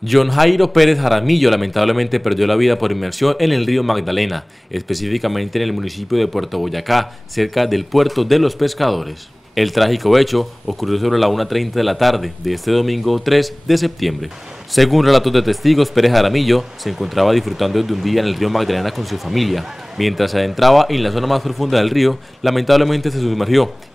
John Jairo Pérez Jaramillo lamentablemente perdió la vida por inmersión en el río Magdalena, específicamente en el municipio de Puerto Boyacá, cerca del puerto de los pescadores. El trágico hecho ocurrió sobre la 1.30 de la tarde de este domingo 3 de septiembre. Según relatos de testigos, Pérez Jaramillo se encontraba disfrutando de un día en el río Magdalena con su familia. Mientras se adentraba en la zona más profunda del río, lamentablemente se sumergió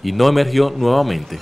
y no emergió nuevamente.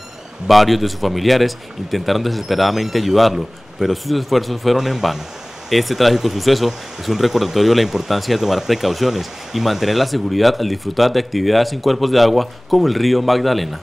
Varios de sus familiares intentaron desesperadamente ayudarlo, pero sus esfuerzos fueron en vano. Este trágico suceso es un recordatorio de la importancia de tomar precauciones y mantener la seguridad al disfrutar de actividades en cuerpos de agua como el río Magdalena.